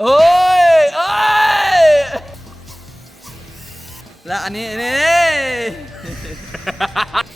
เอ้ยเอ้ยแล้วอันนี้นี่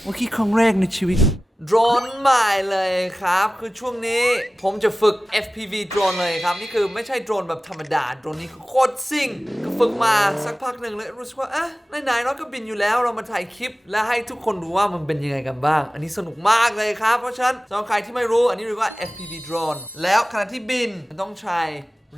เมื่อกี้ครั้งแรกในชีวิต โดรนใหม่เลยครับ คือช่วงนี้ผมจะฝึก FPV โดรนเลยครับ นี่คือไม่ใช่โดรนแบบธรรมดา โดรนนี้คือโคตรซิ่ง ก็ฝึกมาสักพักหนึ่งเลยรู้สึกว่าอะไหนๆเราก็บินอยู่แล้วเรามาถ่ายคลิป และให้ทุกคนดูว่ามันเป็นยังไงกันบ้าง อันนี้สนุกมากเลยครับ เพราะฉะนั้นสำหรับใครที่ไม่รู้อันนี้เรียกว่า FPV โดรนแล้วขณะที่บินมันต้องใช้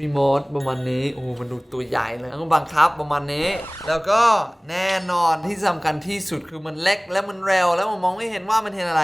รีโมทประมาณนี้ โอ้โหมันดูตัวใหญ่เลยต้องบังคับประมาณนี้ แล้วก็แน่นอนที่สำคัญที่สุดคือมันเล็กและมันเร็ว แล้วมันมองไม่เห็นว่ามันเห็นอะไร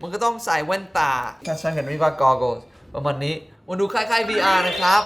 มันก็ต้องใส่แว่นตาถ้าฉันเห็นวิว่าก goggles ประมาณนี้ มันดูคล้ายๆ VR นะครับ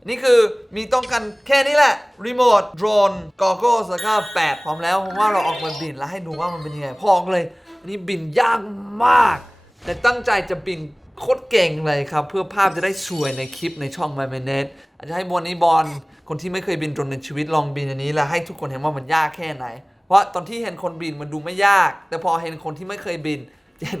นี่คือมีต้องกันแค่นี้แหละ รีโมทโดรน goggles แล้วก็แปดพร้อมแล้วผมว่าเราออกมาบินแล้วให้ดูว่ามันเป็นยังไงพอเลยอันนี้บินยากมาก แต่ตั้งใจจะบิน โคตรเก่งเลยครับ เพื่อภาพจะได้สวยในคลิปในช่อง My m i n u t e อาจจะให้บอลนี้บอลคนที่ไม่เคยบินโดรนในชีวิตลองบินอันนี้ แล้วให้ทุกคนเห็นว่ามันยากแค่ไหน เพราะตอนที่เห็นคนบินมันดูไม่ยาก แต่พอเห็นคนที่ไม่เคยบินจะเห็น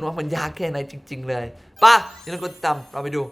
ว่ามันยากแค่ไหนจริง ๆ เลยป่ะนี่เราก็ตามเราไปดู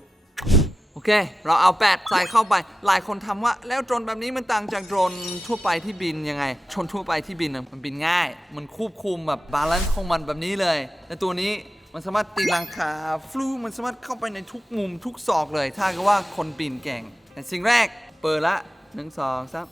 โอเค เราเอาแปดใส่เข้าไป หลายคนทำว่าแล้วโดรนแบบนี้มันต่างจากโดรนทั่วไปที่บินยังไง ชนทั่วไปที่บินน่ะมันบินง่าย มันควบคุมแบบบาลานซ์ของมันแบบนี้เลย และตัวนี้ มันสามารถตีลังคาฟลูมันสามารถเข้าไปในทุกมุมทุกซอกเลย ถ้ากิดว่าคนบินเก่งแต่สิ่งแรกเปิดละหนึ่งสองสาม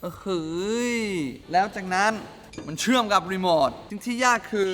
เออเฮ้ยแล้วจากนั้นมันเชื่อมกับรีโมทสิ่งที่ยากคือ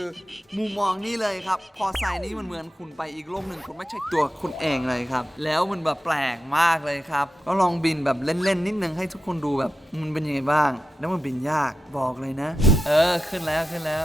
มุมมองนี่เลยครับ พอใส่นี้มันเหมือนคุณไปอีกโลกหนึ่งคุณไม่ใช่ตัวคุณเองเลยครับ แล้วมันแบบแปลกมากเลยครับ ก็ลองบินแบบเล่นๆ นิดนึงให้ทุกคนดูแบบ มันเป็นยังไงบ้าง แล้วมันบินยากบอกเลยนะ เออขึ้นแล้วขึ้นแล้ว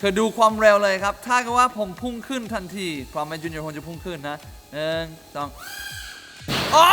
คือดูความเร็วเลยครับ ถ้าเก็ว่าผมพุ่งขึ้นทันทีพร้อมไหมจูเนียร์ผมจะพุ่งขึ้นนะหนึ่งสองโอ้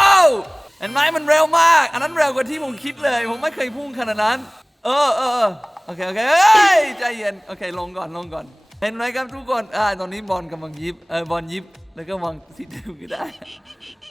เห็นไหมมันเร็วมาก อันนั้นเร็วกว่าที่ผมคิดเลย ผมไม่เคยพุ่งขนาดนั้น เออเออโอเคโอเคเฮ้ยใจเย็น โอเคลงก่อนลงก่อน เห็นไหมครับทุกคนอ่าตอนนี้บอลกำลังยิบเออบอลยิบแล้วก็มองที่ดูก็ได้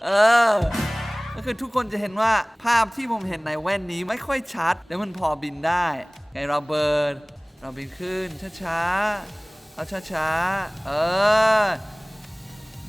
เออก็คือทุกคนจะเห็นว่าภาพที่ผมเห็นในแว่นนี้ไม่ค่อยชัดแต่มันพอบินได้ไงเราเบิร์น เราบินขึ้นช้าๆ เอาช้าๆ เออ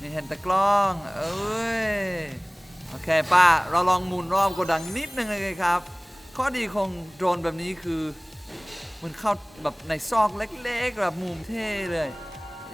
นี่เห็นตะกล้อง เอ้ย โอเคป้า เราลองหมุนรอบโกดังนิดนึงเลยครับ ข้อดีของโดรนแบบนี้คือ มันเข้าแบบในซอกเล็กๆ แบบมุมเท่เลย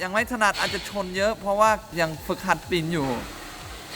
ยังไม่ถนัดอาจจะชนเยอะเพราะว่ายังฝึกหัดปีนอยู่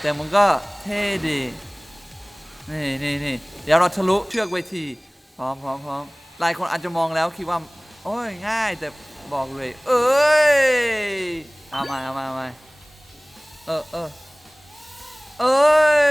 แต่มันก็เท่ดี นี่นี่นี่เดี๋ยวเราทะลุเชือกเวที พร้อมพร้อมพร้อมหลายคนอาจจะมองแล้วคิดว่า โอ้ยง่ายแต่บอกเลย เอ้ยเอามาเอามาเอามาเออเออเอ้ย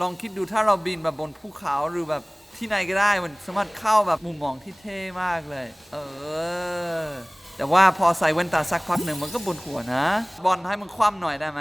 ลองคิดดูถ้าเราบินแบบบนภูเขาหรือแบบที่ไหนก็ได้มันสามารถเข้าแบบมุมมองที่เท่มากเลย เออ แต่ว่าพอใส่แว่นตาสักพักหนึ่งมันก็บนหัวนะ บอลให้มันคว่ำหน่อยได้ไหม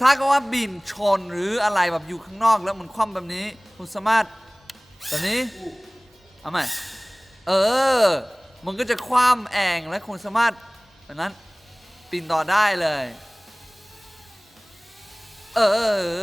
ถ้าก็ว่าบินชนหรืออะไรแบบอยู่ข้างนอกแล้วมันคว่ำแบบนี้ คุณสามารถแบบนี้เอาใหม่ เออ มันก็จะคว่ำแองและคุณสามารถแบบนั้นปีนต่อได้เลย เอ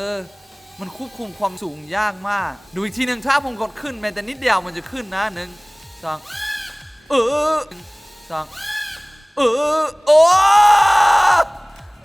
อ มันควบคุมความสูงยากมาก ดูอีกทีหนึ่งถ้าผมกดขึ้นแม้แต่นิดเดียวมันจะขึ้นนะหนึ่งสองเออสองเออ โอ้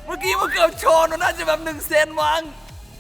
เมื่อกี้มันเกือบชนมันน่าจะแบบหนึ่งเซนมั้ง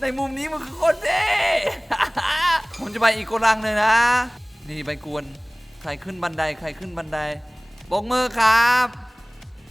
ในมุมนี้มันคือโคตรเท่ผมจะไปอีกโกดังเลยนะ นี่ไปกวน ใครขึ้นบันไดใครขึ้นบันไดบกมือครับ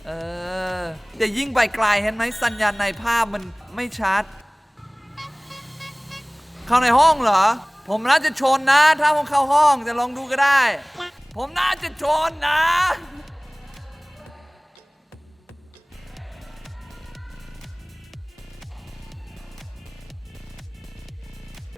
เออแต่ยิ่งไปไกลเห็นไหมสัญญาณในภาพมันไม่ชัด เข้าในห้องเหรอ ผมน่าจะชนนะ ถ้าผมเข้าห้องจะลองดูก็ได้ ผมน่าจะชนนะ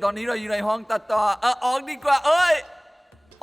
ตอนนี้เราอยู่ในห้องตัดต่อ เออออกดีกว่า เอ้ย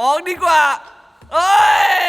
ออกดีกว่า เอ้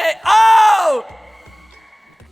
ยเอ้า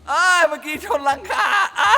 เอ้ยเมื่อกี้ชนหลังคาอะ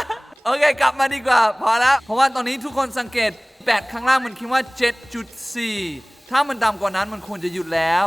โอเค กลับมาดีกว่า พอแล้ว เพราะว่าตอนนี้ทุกคนสังเกตแบตข้างล่างมันคิดว่า 7.4 ถ้ามันต่ำกว่านั้นมันควรจะหยุดแล้ว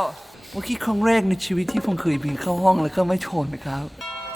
เมื่อกี้ครั้งแรกในชีวิตที่ผมเคยบินเข้าห้องแล้วก็ไม่ชนนะครับ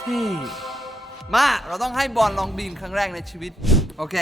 เท่มา เราต้องให้บอลลองบินครั้งแรกในชีวิต โอเค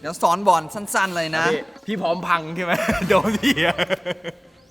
เดี๋ยวสอนบอลสั้นๆเลยนะ พี่พี่พร้อมพังใช่ไหมโดนพี่อะ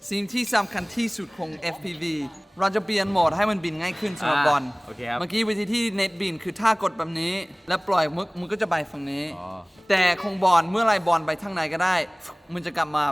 สิ่งที่สำคัญที่สุดของ FPV เราจะเปลี่ยนโหมดให้มันบินง่ายขึ้นสำหรับอ่าบอลโอเคครับเมื่อกี้วิธีที่เน็ตบินคือถ้ากดแบบนี้ แล้วปล่อยมึกมันก็จะไปฝั่งนี้อ๋อแต่ของบอลเมื่อไรบอลไปทางไหนก็ได้ มันจะกลับมา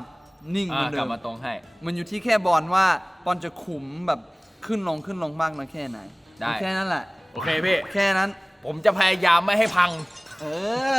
นิ่งเหมือ่าอนกเดิลับมมาตรงให้ มันอยู่ที่แค่บอลว่าบอลจะขุมแบบขึ้นลงขึ้นลงมากน้อยแค่ไหนได้แค่นั้นแหละโอเคพี่แค่นั้นผมจะพยายามไม่ให้พังเอ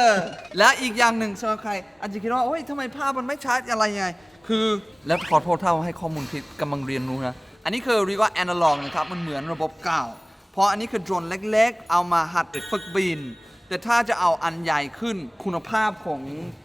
อและอีกอย่างหนึ่งสำหรับใครอาจจะคิดว่าโอ้ยทำไมภาพมันไม่ชัดอะไรยังไง คือแล้วขอโทษถ้าให้ข้อมูลผิดกำลังเรียนรู้นะ อันนี้คือเรียกว่า analog นะครับ มันเหมือนระบบเก่า เพราะอันนี้คือโดรนเล็กๆ เอามาหัดฝึกบิน แต่ถ้าจะเอาอันใหญ่ขึ้นคุณภาพของ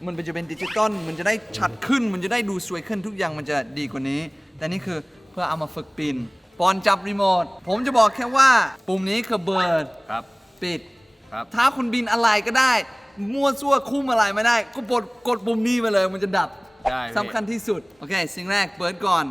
มันจะเป็นดิจิตอลมันจะได้ชัดขึ้น มันจะได้ดูสวยขึ้นทุกอย่างมันจะดีกว่านี้ แต่นี่คือเพื่อเอามาฝึกบินปอนจับรีโมทผมจะบอกแค่ว่าปุ่มนี้คือเบิร์ดครับปิดครับถ้าคุณบินอะไรก็ได้มั่วซั่วคุ้มอะไรไม่ได้ ก็กดกดปุ่มนี้ไปเลยมันจะดับ ได้พี่ สำคัญที่สุด โอเค สิ่งแรกเปิดก่อน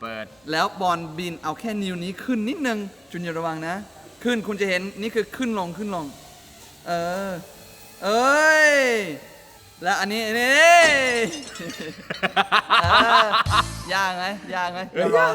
เปิด แล้วบอลบินเอาแค่นิ้วนี้ขึ้นนิดนึง จุนอย่าระวังนะ ขึ้นคุณจะเห็นนี่คือขึ้นลงขึ้นลง เออ เอ้ย แล้วอันนี้นี่เออยากไหมยากไหมเอ้ยเดี๋ยวรอยาก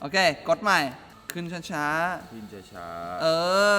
โอเค กดใหม่ ขึ้นช้าขึ้นช้าๆ เอ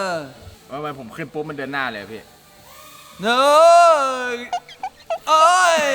อๆว่าทำไมผมขึ้นปุ๊บมันเดินหน้าเลยอะพี่หนึ่งเอ้ย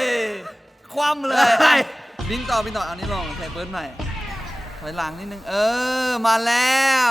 คว่ำเลยเฮ้ยบินต่อบินต่อเอานี้ลงใส่เบิร์ดใหม่ถอยหลังนิดนึง เออ มาแล้ว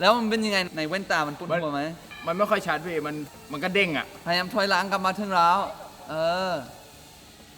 แล้วมันเป็นยังไงในแว่นตามันปุ่นหัวไหมมันไม่ค่อยชัดพี่มันมันก็เด้งอะ พยายามถอยหลังกลับมาถึงเราเออ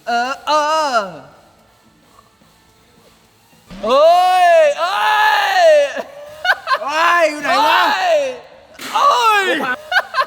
เออ เออเอ้ยเอ้ย ว้ายอยู่ไหนวะ เอ้ย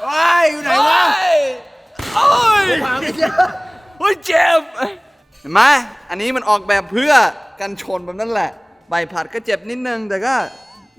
ว้ายอยู่ไหนวะ เอ้ย หาไม่เจอ เฮ้ยเจ็บเห็น ไหมอันนี้มันออกแบบเพื่อกันชนแบบนั้นแหละ ใบพัดก็เจ็บนิดนึง แต่ก็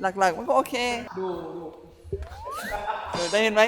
หลักๆ มันก็โอเค ดูดูเออได้เห็นไหม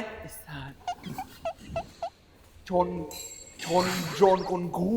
ชน ชนโดนคนกู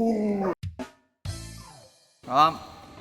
พร้อม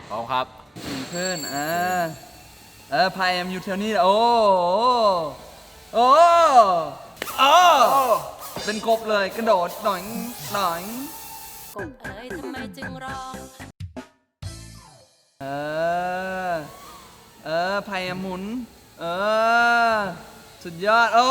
พร้อมครับดีขึ้นอ่าเออพายแอมอยู่แถวนี้ โอ้ โอ้ โอ้ เป็นกบเลยกระโดดหน่อยหน่อย กบเอ๋ยทำไมจึงร้อง เออ เออพายหมุน เออ สุดยอด โอ้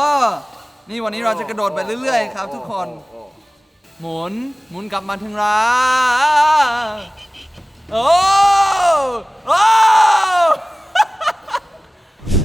นี่วันนี้เราจะกระโดดไปเรื่อยๆ ครับ ทุกคน หมุน หมุนกลับมาถึงเราโอ้โอ้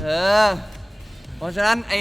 เออ เพราะฉะนั้นไอ้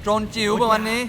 โดรนจิ๋วประมาณนี้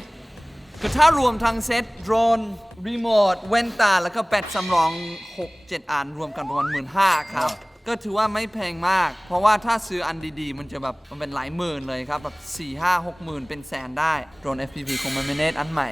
คือถ้ารวมทั้งเซตโดรน รีโมทแว่นตาแล้วก็แบตสำรอง 6 7 อันรวมกันประมาณหมื่นห้าครับ ก็ถือว่าไม่แพงมาก เพราะว่าถ้าซื้ออันดีๆ มันจะแบบมันเป็นหลายหมื่นเลยครับ แบบ4 5 6หมื่นเป็นแสนได้โดรน FPV คงมันไม่เนตอันใหม่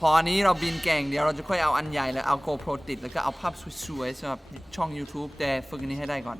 พออันนี้เราบินเก่งเดี๋ยวเราจะค่อยเอาอันใหญ่แล้วเอา GoPro ติด แล้วก็เอาภาพสวยๆสำหรับช่อง YouTube แต่ฝึกอันนี้ให้ได้ก่อน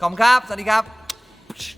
ขอบคุณครับ สวัสดีครับ